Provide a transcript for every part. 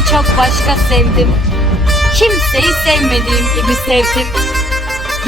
seni çok başka sevdim. Kimseyi sevmediğim gibi sevdim.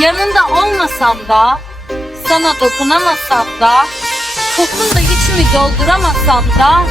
Yanında olmasam da, sana dokunamasam da, kokun da içimi dolduramasam da,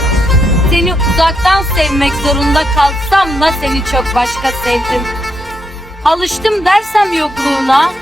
seni uzaktan sevmek zorunda kalsam da seni çok başka sevdim. Alıştım dersem yokluğuna,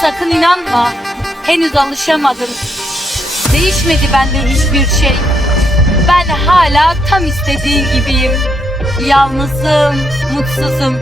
sakın inanma, henüz alışamadım. Değişmedi bende hiçbir şey. Ben hala tam istediğin gibiyim. Yalnızım, mutsuzum.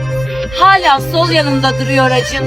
Hala sol yanımda duruyor acın.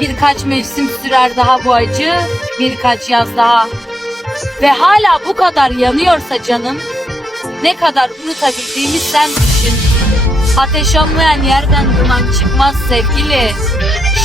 Birkaç mevsim sürer daha bu acı, birkaç yaz daha. Ve hala bu kadar yanıyorsa canım, ne kadar unutabildiğimi sen düşün. Ateş olmayan yerden duman çıkmaz sevgili.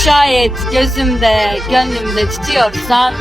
Şayet gözümde, gönlümde tutuyorsan,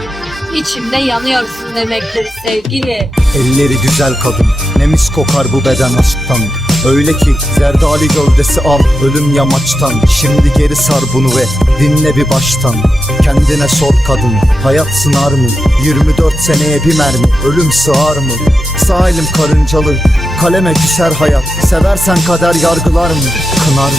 içimde yanıyorsun demektir sevgili. Elleri güzel kadın Ne mis kokar bu beden aşktan Öyle ki zerdali gövdesi al ölüm yamaçtan. Şimdi geri sar bunu ve dinle bir baştan. Kendine sor kadın hayat sınar mı? 24 seneye bir mermi ölüm sığar mı? Sağ elim karıncalı kaleme küser hayat. Seversen kader yargılar mı? Kınar mı?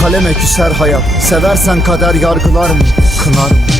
Kaleme küser hayat. Seversen kader yargılar mı? Kınar mı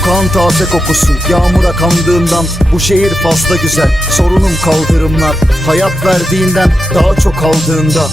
Sokağın taze kokusu Yağmura kandığından Bu şehir fazla güzel. Sorunum kaldırımlar Hayat verdiğinden Daha çok aldığında.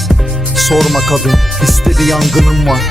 Sorma kadın bir yangınım var.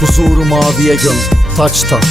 Huzuru maviye göm Taç tak.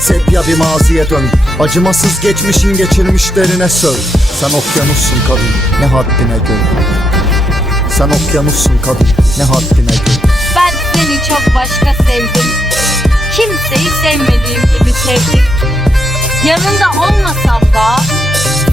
Sepya bir maziye dön Acımasız geçmişin geçirmişlerine söv. Sen okyanussun kadın Ne haddine gör Sen okyanussun kadın Ne haddine gör Ben seni çok başka sevdim. Sevdim. Yanında olmasam da,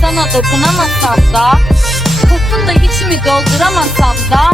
sana dokunamasam da, kokun da içimi dolduramasam da,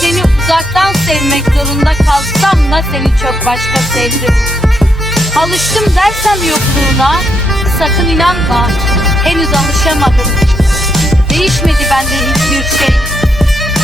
seni uzaktan sevmek zorunda kalsam da seni çok başka sevdim. Alıştım dersem yokluğuna, sakın inanma, henüz alışamadım. Değişmedi bende hiçbir şey.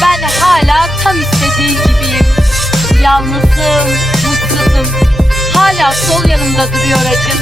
Ben hala tam istediği gibiyim. Yalnızım, mutsuzum. Hala sol yanımda duruyor acın.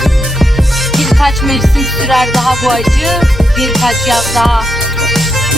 Birkaç mevsim sürer daha bu acı, birkaç yaz daha.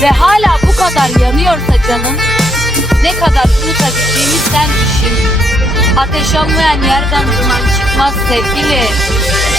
Ve hala bu kadar yanıyorsa canım, ne kadar unutabildiğimi sen düşün. Ateş olmayan yerden duman çıkmaz sevgili.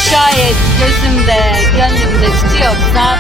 Şayet gözümde, gönlümde tutuyorsan,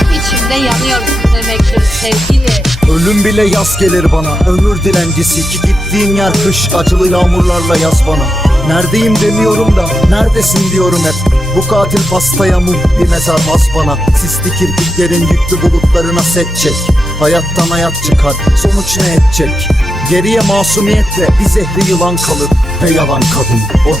içimde yanıyorsun demektir sevgili. Ölüm bile yaz gelir bana Ömür dilencisi ki gittiğin yer kış Acılı yağmurlarla yaz bana. Neredeyim demiyorum da Neredesin diyorum hep. Bu katil pastaya mum bir mezar bas bana. Sisli kirpiklerin yüklü bulutlarına set çek. Hayattan hayat çıkar Sonuç ne edecek? Geriye masumiyet ve bir zehri yılan kalır. Ve yalan kadın O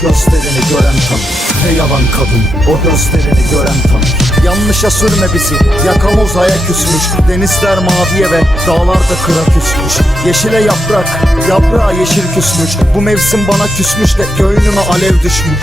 gözlerini gören tan Ve yalan kadın O gözlerini gören tan Yanlışa sürme bizi. Yakamoz aya küsmüş. Denizler maviye ve dağlar da kıra küsmüş. Yeşile yaprak Yaprağa yeşil küsmüş. Bu mevsim bana küsmüş de Göğnüme alev düşmüş.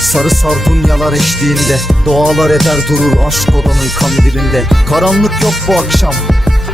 Sarı sardunyalar eşliğinde Doğalar eder durur aşk odanın kandilinde Karanlık yok bu akşam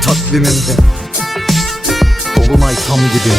takvimimde. Dolunay tam gibi.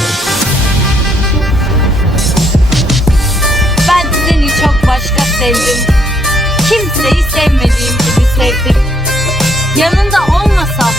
Ben seni çok başka sevdim.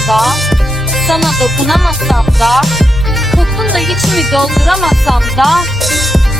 Da, sana dokunamasam da, kokun da içimi dolduramasam da,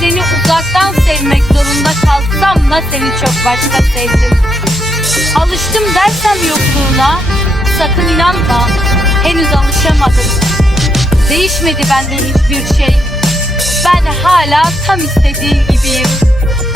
seni uzaktan sevmek zorunda kalsam da seni çok başka sevdim. Alıştım dersem yokluğuna, sakın inanma, henüz alışamadım. Değişmedi bende hiçbir şey. Ben hala tam istediğin gibiyim.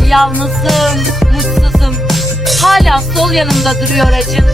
Yalnızım, mutsuzum. Hala sol yanımda duruyor acın.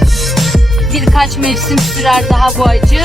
Birkaç mevsim sürer daha bu acı,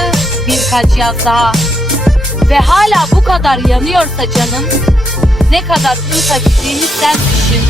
birkaç yaz daha. Ve hala bu kadar yanıyorsa canım, ne kadar unutabildiğini sen düşün.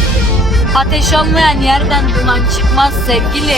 Ateş olmayan yerden duman çıkmaz sevgili.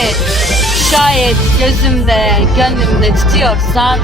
Şayet gözümde, gönlümde tutuyorsan,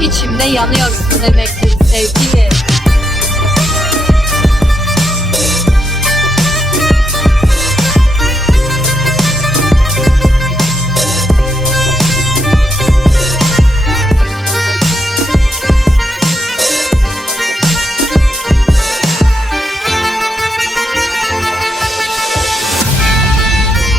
içimde yanıyorsun demektir sevgili.